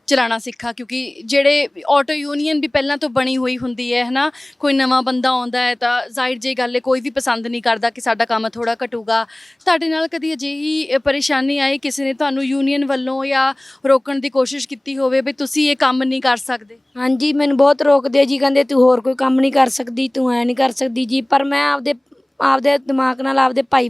ਚਲਾਉਣਾ ਸਿੱਖਾ, ਕਿਉਂਕਿ ਜਿਹੜੇ ਆਟੋ ਯੂਨੀਅਨ ਵੀ ਪਹਿਲਾਂ ਤੋਂ ਬਣੀ ਹੋਈ ਹੁੰਦੀ ਹੈ, ਹਨਾ? ਕੋਈ ਨਵਾਂ ਬੰਦਾ ਆਉਂਦਾ ਹੈ ਤਾਂ ਜ਼ਾਹਿਰ ਜਿਹੀ ਗੱਲ ਹੈ, ਕੋਈ ਵੀ ਪਸੰਦ ਨਹੀਂ ਕਰਦਾ ਕਿ ਸਾਡਾ ਕੰਮ ਥੋੜਾ ਘਟੂਗਾ। ਤੁਹਾਡੇ ਨਾਲ ਕਦੀ ਅਜਿਹੀ ਪਰੇਸ਼ਾਨੀ ਆਈ? ਕਿਸੇ ਨੇ ਤੁਹਾਨੂੰ ਯੂਨੀਅਨ ਵੱਲੋਂ ਜਾਂ ਰੋਕਣ ਦੀ ਕੋਸ਼ਿਸ਼ ਕੀਤੀ ਹੋਵੇ ਵੀ ਤੁਸੀਂ ਇਹ ਕੰਮ ਨਹੀਂ ਕਰ ਸਕਦੇ? ਹਾਂਜੀ, ਮੈਨੂੰ ਬਹੁਤ ਰੋਕਦੇ ਆ ਜੀ, ਕਹਿੰਦੇ ਤੂੰ ਹੋਰ ਕੋਈ ਕੰਮ ਨਹੀਂ ਕਰ ਸਕਦੀ, ਤੂੰ ਐ ਨਹੀਂ ਕਰ ਸਕਦੀ ਜੀ, ਪਰ ਮੈਂ ਆਪਦੇ ਆਪਦੇ ਦਿਮਾਗ ਨਾਲ ਆਪਦੇ ਭਾਈ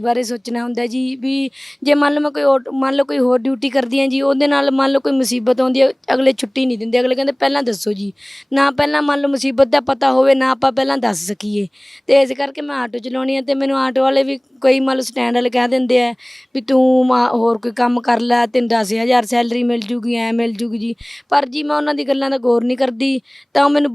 ਬਾਰੇ ਸੋਚਣਾ ਹੁੰਦਾ ਜੀ, ਵੀ ਜੇ ਮੰਨ ਲਓ ਮੈਂ ਕੋਈ ਹੋਰ- ਮੰਨ ਲਓ ਕੋਈ ਹੋਰ ਡਿਊਟੀ ਕਰਦੀ ਹਾਂ ਜੀ, ਉਹਦੇ ਨਾਲ ਮੰਨ ਲਓ ਕੋਈ ਮੁਸੀਬਤ ਆਉਂਦੀ ਹੈ, ਅਗਲੇ ਛੁੱਟੀ ਨਹੀਂ ਦਿੰਦੇ, ਅਗਲੇ ਕਹਿੰਦੇ ਪਹਿਲਾਂ ਦੱਸੋ ਜੀ। ਨਾ ਪਹਿਲਾਂ ਮੰਨ ਲਓ ਮੁਸੀਬਤ ਦਾ ਪਤਾ ਹੋਵੇ, ਨਾ ਆਪਾਂ ਪਹਿਲਾਂ ਦੱਸ ਸਕੀਏ। ਤੇ ਇਸ ਕਰਕੇ ਮੈਂ ਆਟੋ ਚਲਾਉਣੀ ਆ ਤੇ ਮੈਨੂੰ ਆਟੋ ਵਾਲੇ ਵੀ ਕੋਈ ਮੰਨ ਲਓ ਸਟੈਂਡ ਵਾਲੇ ਕਹਿ ਦਿੰਦੇ ਆ ਵੀ ਤੂੰ ਮਾ- ਹੋਰ ਕੋਈ ਕੰਮ ਕਰ ਲੈ, ਤੈਨੂੰ 10000 ਸੈਲਰੀ ਮਿਲ ਜੂਗੀ, ਐ ਮਿਲ ਜੂਗੀ ਜੀ। ਪਰ ਜੀ ਮੈਂ ਉਹਨਾਂ ਦੀ ਗੱਲਾਂ ਦਾ ਗੌਰ ਨਹੀਂ ਕਰਦੀ, ਤਾਂ ਉਹ ਮੈਨੂੰ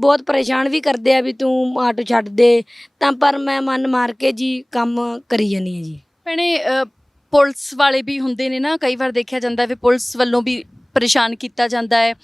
ਬਹੁਤ ਪਰੇਸ਼ਾਨ ਵੀ ਕਰਦੇ ਆ ਵੀ ਤੂੰ ਆਟੋ ਛੱਡ ਦੇ ਤਾਂ ਪਰ ਮੈਂ ਮਨ ਮਾਰ ਕੇ ਜੀ ਕੰਮ ਕਰੀ ਜਾਂਦੀ ਹਾਂ ਜੀ। ਭੈਣੇ ਅ, ਪੁਲਿਸ ਵਾਲੇ ਵੀ ਹੁੰਦੇ ਨੇ ਨਾ ਕਈ ਵਾਰ ਦੇਖਿਆ ਜਾਂਦਾ ਵੀ ਪੁਲਿਸ ਵੱਲੋਂ ਵੀ ਪਰੇਸ਼ਾਨ ਕੀਤਾ ਜਾਂਦਾ ਹੈ।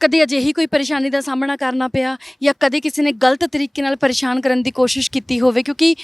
ਕਦੇ ਅਜਿਹੀ ਕੋਈ ਪਰੇਸ਼ਾਨੀ ਦਾ ਸਾਹਮਣਾ ਕਰਨਾ ਪਿਆ ਜਾਂ ਕਦੇ ਕਿਸੇ ਨੇ ਗਲਤ ਤਰੀਕੇ ਨਾਲ ਪਰੇਸ਼ਾਨ ਕਰਨ ਦੀ ਕੋਸ਼ਿਸ਼ ਕੀਤੀ ਹੋਵੇ ਕਿਉਂਕਿ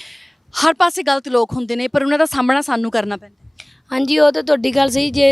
ਹਰ ਪਾਸੇ ਗਲਤ ਲੋਕ ਹੁੰਦੇ ਨੇ ਪਰ ਉਹਨਾਂ ਦਾ ਸਾਹਮਣਾ ਸਾਨੂੰ ਕਰਨਾ ਪੈਂਦਾ ਹਾਂਜੀ ਉਹ ਤਾਂ ਤੁਹਾਡੀ ਗੱਲ ਸਹੀ ਜੇ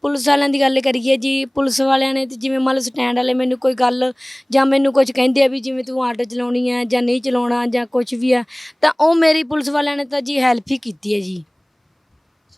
ਪੁਲਿਸ ਵਾਲਿਆਂ ਦੀ ਗੱਲ ਕਰੀਏ ਜੀ ਪੁਲਿਸ ਵਾਲਿਆਂ ਨੇ ਤੇ ਜਿਵੇਂ ਮੰਨ ਲਓ ਸਟੈਂਡ ਵਾਲੇ ਮੈਨੂੰ ਕੋਈ ਗੱਲ ਜਾਂ ਮੈਨੂੰ ਕੁਝ ਕਹਿੰਦੇ ਆ ਵੀ ਜਿਵੇਂ ਤੂੰ ਆਟੋ ਚਲਾਉਣੀ ਹੈ ਜਾਂ ਨਹੀਂ ਚਲਾਉਣਾ ਜਾਂ ਕੁਝ ਵੀ ਆ ਤਾਂ ਉਹ ਮੇਰੀ ਪੁਲਿਸ ਵਾਲਿਆਂ ਨੇ ਤਾਂ ਜੀ ਹੈਲਪ ਹੀ ਕੀਤੀ ਹੈ ਜੀ।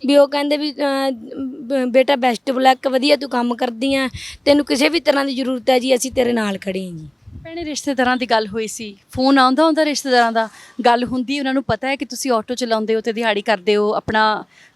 ਵੀ ਉਹ ਕਹਿੰਦੇ ਵੀ ਅ, ਬ- ਬੇਟਾ ਬੈਸਟ ਬਲੈਕ ਵਧੀਆ ਤੂੰ ਕੰਮ ਕਰਦੀ ਆ ਤੈਨੂੰ ਕਿਸੇ ਵੀ ਤਰ੍ਹਾਂ ਦੀ ਜ਼ਰੂਰਤ ਹੈ ਜੀ ਅਸੀਂ ਤੇਰੇ ਨਾਲ ਖੜੇ ਹਾਂ ਜੀ। ਭੈਣੇ ਰਿਸ਼ਤੇਦਾਰਾਂ ਦੀ ਗੱਲ ਹੋਈ ਸੀ ਫੋਨ ਆਉਂਦਾ ਹੁੰਦਾ ਰਿਸ਼ਤੇਦਾਰਾਂ ਦਾ ਗੱਲ ਹੁੰਦੀ ਉਹਨਾਂ ਨੂੰ ਪਤਾ ਹੈ ਕਿ ਤੁਸੀਂ ਆਟੋ ਚਲਾਉਂਦੇ ਹੋ ਤੇ ਦਿਹਾੜੀ ਕਰਦੇ ਹੋ ਆਪਣਾ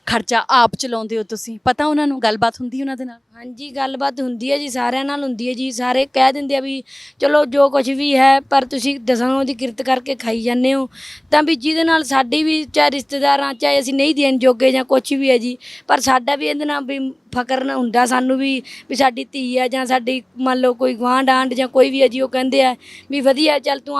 ਖਰਚਾ ਆਪ ਚਲਾਉਂਦੇ ਹੋ ਤੁਸੀਂ? ਪਤਾ ਉਹਨਾਂ ਨੂੰ ਗੱਲਬਾਤ ਹੁੰਦੀ ਉਹਨਾਂ ਦੇ ਨਾਲ? ਹਾਂਜੀ, ਗੱਲਬਾਤ ਹੁੰਦੀ ਹੈ ਜੀ, ਸਾਰਿਆਂ ਨਾਲ ਹੁੰਦੀ ਹੈ ਜੀ। ਸਾਰੇ ਕਹਿ ਦਿੰਦੇ ਆ ਵੀ ਚਲੋ ਜੋ ਕੁਝ ਵੀ ਹੈ, ਪਰ ਤੁਸੀਂ ਦਸਾਂ ਦੀ ਕਿਰਤ ਕਰਕੇ ਖਾਈ ਜਾਂਦੇ ਹੋ। ਤਾਂ ਵੀ ਜਿਹਦੇ ਨਾਲ ਸਾਡੀ ਵੀ ਚਾਹੇ ਰਿਸ਼ਤੇਦਾਰਾਂ, ਚਾਹੇ ਅਸੀਂ ਨਹੀਂ ਦੇਣ ਜੋਗੇ ਜਾਂ ਕੁਝ ਵੀ ਹੈ ਜੀ, ਪਰ ਸਾਡਾ ਵੀ ਇਹਦੇ ਨਾਲ ਵੀ ਫਕਰ ਨਾ ਹੁੰਦਾ ਸਾਨੂੰ ਵੀ ਵੀ ਸਾਡੀ ਧੀ ਹੈ ਜਾਂ ਸਾਡੀ ਮੰਨ ਲਓ ਕੋਈ ਗੁਆਂਢ ਆਂਢ ਜਾਂ ਕੋਈ ਵੀ ਹੈ ਜੀ, ਉਹ ਕਹਿੰਦੇ ਆ ਵੀ ਵਧੀਆ, ਚੱਲ ਤੂੰ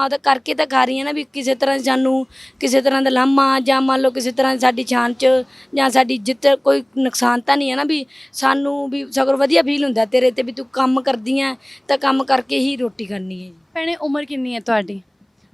ਆਪਦਾ ਕਰਕੇ ਤਾਂ ਖਾ ਰਹੀ ਹੈ ਨਾ ਵੀ ਕਿਸੇ ਤਰ੍ਹਾਂ ਸਾਨੂੰ, ਕਿਸੇ ਤਰ੍ਹਾਂ ਦਾ ਲਾਮਾ ਜਾਂ ਮੰਨ ਲਓ ਕਿਸੇ ਤਰ੍ਹਾਂ ਸਾਡੀ ਛਾਨ ਚ ਜਾਂ ਸਾਡੀ ਇੱਜ਼ਤ ਕੋਈ ਨੁਕਸਾਨ ਤਾਂ ਨਹੀਂ ਹੈ ਨਾ ਵੀ ਸਾਨੂੰ ਵੀ ਸਗੋਂ ਵਧੀਆ ਫੀਲ ਹੁੰਦਾ ਤੇਰੇ ਤੇ ਵੀ ਤੂੰ ਕੰਮ ਕਰਦੀ ਆ ਤਾਂ ਕੰਮ ਕਰਕੇ ਹੀ ਰੋਟੀ ਕਰਨੀ ਹੈ ਜੀ। ਭੈਣੇ ਉਮਰ ਕਿੰਨੀ ਹੈ ਤੁਹਾਡੀ?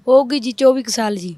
ਹੋਊਗੀ ਜੀ 24 ਕੁ ਸਾਲ ਜੀ।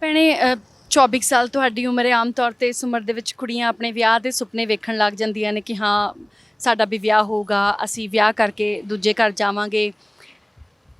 ਭੈਣੇ ਅ, 24 ਕੁ ਸਾਲ ਤੁਹਾਡੀ ਉਮਰ ਹੈ। ਆਮ ਤੌਰ ਤੇ ਇਸ ਉਮਰ ਦੇ ਵਿੱਚ ਕੁੜੀਆਂ ਆਪਣੇ ਵਿਆਹ ਦੇ ਸੁਪਨੇ ਵੇਖਣ ਲੱਗ ਜਾਂਦੀਆਂ ਨੇ ਕਿ ਹਾਂ ਸਾਡਾ ਵੀ ਵਿਆਹ ਹੋਊਗਾ ਅਸੀਂ ਵਿਆਹ ਕਰਕੇ ਦੂਜੇ ਘਰ ਜਾਵਾਂਗੇ।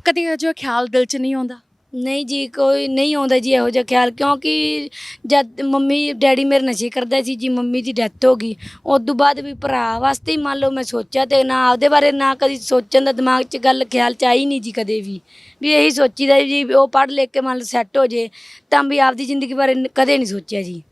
ਕਦੇ ਅਜਿਹਾ ਖਿਆਲ ਦਿਲ 'ਚ ਨਹੀਂ ਆਉਂਦਾ? ਨਹੀਂ ਜੀ, ਕੋਈ ਨਹੀਂ ਆਉਂਦਾ ਜੀ ਇਹੋ ਜਿਹਾ ਖਿਆਲ, ਕਿਉਂਕਿ ਜਦ ਮੰਮੀ, ਡੈਡੀ ਮੇਰੇ ਨਸ਼ੇ ਕਰਦਾ ਸੀ ਜੀ, ਮੰਮੀ ਦੀ ਡੈਥ ਹੋ ਗਈ। ਉਸ ਤੋਂ ਬਾਅਦ ਵੀ ਭਰਾ ਵਾਸਤੇ ਹੀ ਮੰਨ ਲਓ ਮੈਂ ਸੋਚਿਆ ਤੇ ਨਾ ਆਪਦੇ ਬਾਰੇ ਨਾ ਕਦੀ ਸੋਚਣ ਦਾ ਦਿਮਾਗ 'ਚ ਗੱਲ, ਖਿਆਲ 'ਚ ਆਈ ਨਹੀਂ ਜੀ ਕਦੇ ਵੀ। ਵੀ ਇਹੀ ਸੋਚੀਦਾ ਜੀ, ਵੀ ਉਹ ਪੜ੍ਹ ਲਿਖ ਕੇ ਮੰਨ ਲਓ ਸੈੱਟ ਹੋ ਜੇ, ਤਾਂ ਵੀ ਆਪਦੀ ਜ਼ਿੰਦਗੀ ਬਾਰੇ ਕਦੇ ਨਹੀਂ ਸੋਚਿਆ ਜੀ।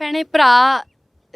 ਭੈਣੇ, ਭਰਾ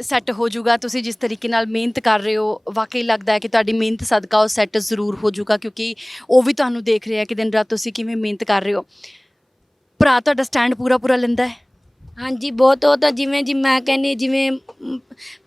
ਸੈੱਟ ਹੋ ਜਾਊਗਾ। ਤੁਸੀਂ ਜਿਸ ਤਰੀਕੇ ਨਾਲ ਮਿਹਨਤ ਕਰ ਰਹੇ ਹੋ ਵਾਕਈ ਲੱਗਦਾ ਹੈ ਕਿ ਤੁਹਾਡੀ ਮਿਹਨਤ ਸਦਕਾ ਉਹ ਸੈੱਟ ਜ਼ਰੂਰ ਹੋ ਜਾਊਗਾ ਕਿਉਂਕਿ ਉਹ ਵੀ ਤੁਹਾਨੂੰ ਦੇਖ ਰਿਹਾ ਕਿ ਦਿਨ ਰਾਤ ਤੁਸੀਂ ਕਿਵੇਂ ਮਿਹਨਤ ਕਰ ਰਹੇ ਹੋ। ਭਰਾ ਤੁਹਾਡਾ ਸਟੈਂਡ ਪੂਰਾ ਪੂਰਾ ਲੈਂਦਾ ਹੈ? ਹਾਂਜੀ ਬਹੁਤ ਉਹ ਤਾਂ ਜਿਵੇਂ ਜੀ ਮੈਂ ਕਹਿੰਨੀ ਜਿਵੇਂ ਮ,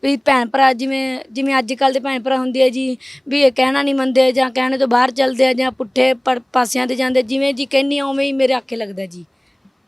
ਵੀ ਭੈਣ ਭਰਾ ਜਿਵੇਂ ਜਿਵੇਂ ਅੱਜ ਕੱਲ ਦੇ ਭੈਣ ਭਰਾ ਹੁੰਦੇ ਆ ਜੀ ਵੀ ਇਹ ਕਹਿਣਾ ਨਹੀਂ ਮੰਨਦੇ ਜਾਂ ਕਹਿਣੇ ਤੋਂ ਬਾਹਰ ਚੱਲਦੇ ਆ ਜਾਂ ਪੁੱਠੇ ਪ- ਪਾਸਿਆਂ ਤੇ ਜਾਂਦੇ ਜਿਵੇਂ ਜੀ ਕਹਿੰਨੀ ਆ ਉਵੇਂ ਹੀ ਮੇਰੇ ਆਖੇ ਲੱਗਦਾ ਜੀ।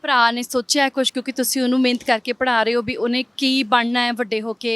ਭਰਾ ਨੇ ਸੋਚਿਆ ਕੁਝ ਕਿਉਂਕਿ ਤੁਸੀਂ ਉਹਨੂੰ ਮਿਹਨਤ ਕਰਕੇ ਪੜ੍ਹਾ ਰਹੇ ਹੋ ਵੀ ਉਹਨੇ ਕੀ ਬਣਨਾ ਹੈ ਵੱਡੇ ਹੋ ਕੇ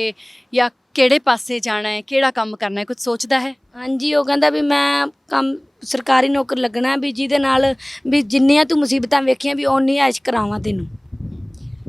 ਜਾਂ ਕਿਹੜੇ ਪਾਸੇ ਜਾਣਾ ਹੈ ਕਿਹੜਾ ਕੰਮ ਕਰਨਾ ਹੈ ਕੁਝ ਸੋਚਦਾ ਹੈ? ਹਾਂਜੀ ਉਹ ਕਹਿੰਦਾ ਵੀ ਮੈਂ ਕੰਮ ਸਰਕਾਰੀ ਨੌਕਰ ਲੱਗਣਾ ਵੀ ਜਿਹਦੇ ਨਾਲ ਵੀ ਜਿੰਨੀਆਂ ਤੂੰ ਮੁਸੀਬਤਾਂ ਵੇਖੀਆਂ ਵੀ ਓਨੀ ਐਸ਼ ਕਰਾਵਾਂ ਤੈਨੂੰ।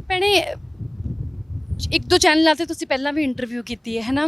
ਭੈਣੇ ਇੱਕ ਦੋ ਚੈਨਲਾਂ ਤੇ ਤੁਸੀਂ ਪਹਿਲਾਂ ਵੀ ਇੰਟਰਵਿਊ ਕੀਤੀ ਹੈ ਹੈਨਾ?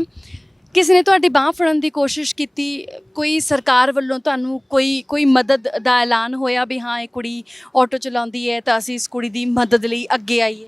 ਕਿਸੇ ਨੇ ਤੁਹਾਡੀ ਬਾਹ ਫੜਨ ਦੀ ਕੋਸ਼ਿਸ਼ ਕੀਤੀ? ਕੋਈ ਸਰਕਾਰ ਵੱਲੋਂ ਤੁਹਾਨੂੰ ਕੋਈ ਕੋਈ ਮਦਦ ਦਾ ਐਲਾਨ ਹੋਇਆ ਵੀ ਹਾਂ ਇਹ ਕੁੜੀ ਆਟੋ ਚਲਾਉਂਦੀ ਹੈ ਤਾਂ ਅਸੀਂ ਇਸ ਕੁੜੀ ਦੀ ਮਦਦ ਲਈ ਅੱਗੇ ਆਈਏ?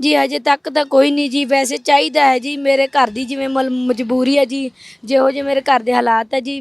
ਜੀ ਅਜੇ ਤੱਕ ਤਾਂ ਕੋਈ ਨਹੀਂ ਜੀ। ਵੈਸੇ ਚਾਹੀਦਾ ਹੈ ਜੀ ਮੇਰੇ ਘਰ ਦੀ ਜਿਵੇਂ ਮਲ- ਮਜਬੂਰੀ ਹੈ ਜੀ ਜਿਹੋ ਜਿਹੇ ਮੇਰੇ ਘਰ ਦੇ ਹਾਲਾਤ ਹੈ ਜੀ।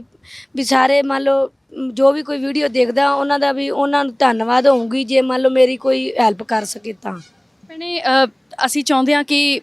ਵੀ ਸਾਰੇ ਮੰਨ ਲਓ ਜੋ ਵੀ ਕੋਈ ਵੀਡੀਓ ਦੇਖਦਾ ਉਹਨਾਂ ਦਾ ਵੀ ਉਹਨਾਂ ਨੂੰ ਧੰਨਵਾਦ ਹੋਊਗੀ ਜੇ ਮੰਨ ਲਓ ਮੇਰੀ ਕੋਈ ਹੈਲਪ ਕਰ ਸਕੇ ਤਾਂ। ਭੈਣੇ ਅ, ਅਸੀਂ ਚਾਹੁੰਦੇ ਹਾਂ ਕਿ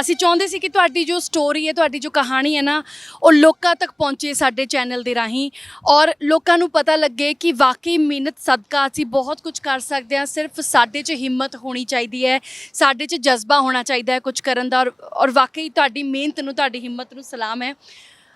ਅਸੀਂ ਚਾਹੁੰਦੇ ਸੀ ਕਿ ਤੁਹਾਡੀ ਜੋ ਸਟੋਰੀ ਹੈ, ਤੁਹਾਡੀ ਜੋ ਕਹਾਣੀ ਹੈ ਨਾ, ਉਹ ਲੋਕਾਂ ਤੱਕ ਪਹੁੰਚੇ ਸਾਡੇ ਚੈਨਲ ਦੇ ਰਾਹੀਂ ਔਰ ਲੋਕਾਂ ਨੂੰ ਪਤਾ ਲੱਗੇ ਕਿ ਵਾਕਈ ਮਿਹਨਤ, ਸਦਕਾ ਅਸੀਂ ਬਹੁਤ ਕੁਝ ਕਰ ਸਕਦੇ ਹਾਂ। ਸਿਰਫ ਸਾਡੇ 'ਚ ਹਿੰਮਤ ਹੋਣੀ ਚਾਹੀਦੀ ਹੈ, ਸਾਡੇ 'ਚ ਜਜ਼ਬਾ ਹੋਣਾ ਚਾਹੀਦਾ ਹੈ ਕੁਝ ਕਰਨ ਦਾ ਔਰ ਔਰ ਵਾਕਈ ਤੁਹਾਡੀ ਮਿਹਨਤ ਨੂੰ, ਤੁਹਾਡੀ ਹਿੰਮਤ ਨੂੰ ਸਲਾਮ ਹੈ।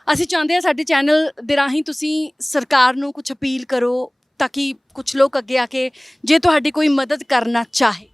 ਅਸੀਂ ਚਾਹੁੰਦੇ ਹਾਂ ਸਾਡੇ ਚੈਨਲ ਦੇ ਰਾਹੀਂ ਤੁਸੀਂ ਸਰਕਾਰ ਨੂੰ ਕੁਝ ਅਪੀਲ ਕਰੋ ਤਾਂ ਕਿ ਕੁਝ ਲੋਕ ਅੱਗੇ ਆ ਕੇ ਜੇ ਤੁਹਾਡੀ ਕੋਈ ਮਦਦ ਕਰਨਾ ਚਾਹੇ।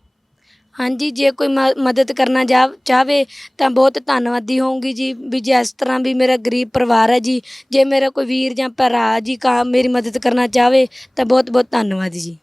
ਹਾਂਜੀ, ਜੇ ਕੋਈ ਮ- ਮਦਦ ਕਰਨਾ ਜਾ- ਚਾਹਵੇ ਤਾਂ ਬਹੁਤ ਧੰਨਵਾਦੀ ਹੋਊਂਗੀ ਜੀ। ਵੀ ਜਿਸ ਤਰ੍ਹਾਂ ਵੀ ਮੇਰਾ ਗਰੀਬ ਪਰਿਵਾਰ ਹੈ ਜੀ, ਜੇ ਮੇਰਾ ਕੋਈ ਵੀਰ ਜਾਂ ਭਰਾ ਜੀ ਕਾ, ਮੇਰੀ ਮਦਦ ਕਰਨਾ ਚਾਹਵੇ ਤਾਂ ਬਹੁਤ ਬਹੁਤ ਧੰਨਵਾਦ ਜੀ।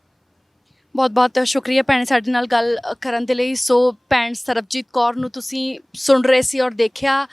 ਬਹੁਤ ਬਹੁਤ ਸ਼ੁਕਰੀਆ ਭੈਣ ਸਾਡੇ ਨਾਲ ਗੱਲ ਕਰਨ ਦੇ ਲਈ। ਸੋ ਭੈਣ ਸਰਬਜੀਤ ਕੌਰ ਨੂੰ ਤੁਸੀਂ ਸੁਣ ਰਹੇ ਸੀ ਔਰ ਦੇਖਿਆ।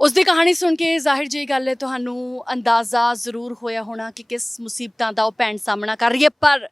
ਉਸ ਦੀ ਕਹਾਣੀ ਸੁਣ ਕੇ ਜ਼ਾਹਿਰ ਜਿਹੀ ਗੱਲ ਹੈ, ਤੁਹਾਨੂੰ ਅੰਦਾਜ਼ਾ ਜ਼ਰੂਰ ਹੋਇਆ ਹੋਣਾ ਕਿ ਕਿਸ ਮੁਸੀਬਤਾਂ ਦਾ ਉਹ ਭੈਣ ਸਾਹਮਣਾ ਕਰ ਰਹੀ ਹੈ, ਪਰ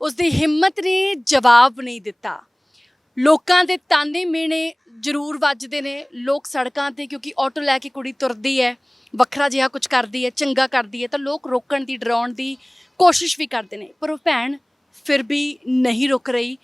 ਉਸ ਦੀ ਹਿੰਮਤ ਨੇ ਜਵਾਬ ਨਹੀਂ ਦਿੱਤਾ। ਲੋਕਾਂ ਦੇ ਤਾਨੇ ਮਿਹਣੇ ਜ਼ਰੂਰ ਵੱਜਦੇ ਨੇ, ਲੋਕ ਸੜਕਾਂ ਤੇ ਕਿਉਂਕਿ ਆਟੋ ਲੈ ਕੇ ਕੁੜੀ ਤੁਰਦੀ ਹੈ, ਵੱਖਰਾ ਜਿਹਾ ਕੁਝ ਕਰਦੀ ਹੈ, ਚੰਗਾ ਕਰਦੀ ਹੈ, ਤਾਂ ਲੋਕ ਰੋਕਣ ਦੀ, ਡਰਾਉਣ ਦੀ ਕੋਸ਼ਿਸ਼ ਵੀ ਕਰਦੇ ਨੇ। ਪਰ ਉਹ ਭੈਣ ਫਿਰ ਵੀ ਨਹੀਂ ਰੁਕ ਰਹੀ,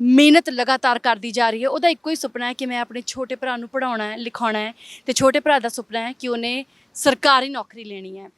ਮਿਹਨਤ ਲਗਾਤਾਰ ਕਰਦੀ ਜਾ ਰਹੀ ਹੈ। ਉਹਦਾ ਇੱਕੋ ਹੀ ਸੁਪਨਾ ਹੈ ਕਿ ਮੈਂ ਆਪਣੇ ਛੋਟੇ ਭਰਾ ਨੂੰ ਪੜਾਉਣਾ ਹੈ, ਲਿਖਾਉਣਾ ਹੈ ਤੇ ਛੋਟੇ ਭਰਾ ਦਾ ਸੁਪਨਾ ਹੈ ਕਿ ਉਹਨੇ ਸਰਕਾਰੀ ਨੌਕਰੀ ਲੈਣੀ ਹੈ।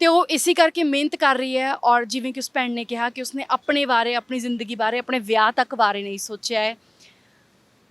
ਤੇ ਉਹ ਇਸੇ ਕਰਕੇ ਮਿਹਨਤ ਕਰ ਰਹੀ ਹੈ ਔਰ ਜਿਵੇਂ ਕਿ ਉਸ ਭੈਣ ਨੇ ਕਿਹਾ ਕਿ ਉਸਨੇ ਆਪਣੇ ਬਾਰੇ, ਆਪਣੀ ਜ਼ਿੰਦਗੀ ਬਾਰੇ, ਆਪਣੇ ਵਿਆਹ ਤੱਕ ਬਾਰੇ ਨਹੀਂ ਸੋਚਿਆ ਹੈ।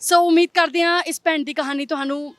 ਸੋ ਉਮੀਦ ਕਰਦੇ ਹਾਂ ਇਸ ਭੈਣ ਦੀ ਕਹਾਣੀ ਤੁਹਾਨੂੰ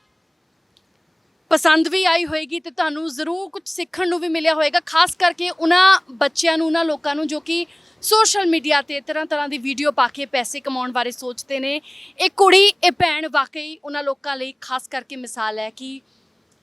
ਪਸੰਦ ਵੀ ਆਈ ਹੋਏਗੀ ਤੇ ਤੁਹਾਨੂੰ ਜ਼ਰੂਰ ਕੁਝ ਸਿੱਖਣ ਨੂੰ ਵੀ ਮਿਲਿਆ ਹੋਏਗਾ, ਖਾਸ ਕਰਕੇ ਉਹਨਾਂ ਬੱਚਿਆਂ ਨੂੰ, ਉਹਨਾਂ ਲੋਕਾਂ ਨੂੰ ਜੋ ਕਿ ਸੋਸ਼ਲ ਮੀਡੀਆ ਤੇ ਤਰ੍ਹਾਂ ਤਰ੍ਹਾਂ ਦੀ ਵੀਡੀਓ ਪਾ ਕੇ ਪੈਸੇ ਕਮਾਉਣ ਬਾਰੇ ਸੋਚਦੇ ਨੇ। ਇਹ ਕੁੜੀ, ਇਹ ਭੈਣ ਵਾਕਈ ਉਹਨਾਂ ਲੋਕਾਂ ਲਈ ਖਾਸ ਕਰਕੇ ਮਿਸਾਲ ਹੈ ਕਿ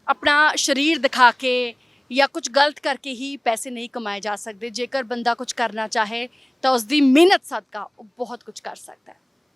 ਆਪਣਾ ਸਰੀਰ ਦਿਖਾ ਕੇ ਜਾਂ ਕੁਝ ਗਲਤ ਕਰਕੇ ਹੀ ਪੈਸੇ ਨਹੀਂ ਕਮਾਏ ਜਾ ਸਕਦੇ। ਜੇਕਰ ਬੰਦਾ ਕੁਝ ਕਰਨਾ ਚਾਹੇ ਤਾਂ ਉਸ ਦੀ ਮਿਹਨਤ ਸਦਕਾ ਉਹ ਬਹੁਤ ਕੁਝ ਕਰ ਸਕਦਾ ਹੈ।